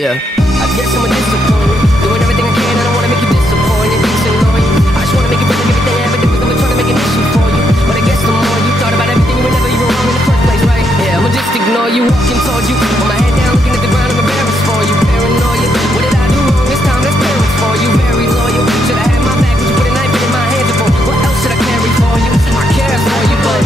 Yeah. I guess I'm a disappointment. Doing everything I can, I don't wanna make you disappointed. It's annoying. I just wanna make it everything I ever did trying to make an issue for you. But I guess the more you thought about everything, you were never even wrong in the first place, right? Yeah, I'ma just ignore you, walking towards you. With my head down, looking at the ground, I'm embarrassed for you. Paranoia. What did I do wrong this time? That's parents for you. Very loyal. Should I have my back? Would you put a knife in my hands? What else should I carry for you? I care for you, but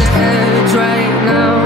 edge right now.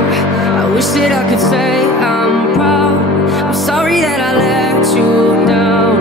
I wish that I could say I'm proud. I'm sorry that I let you down.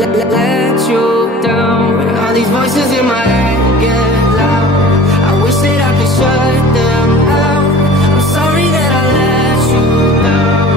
Let, let, let you down. When all these voices in my head get loud. I wish that I could shut them out. I'm sorry that I let you down.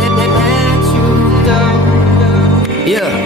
Let, let, let you down. Yeah.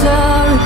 sorry.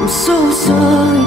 I'm so sorry,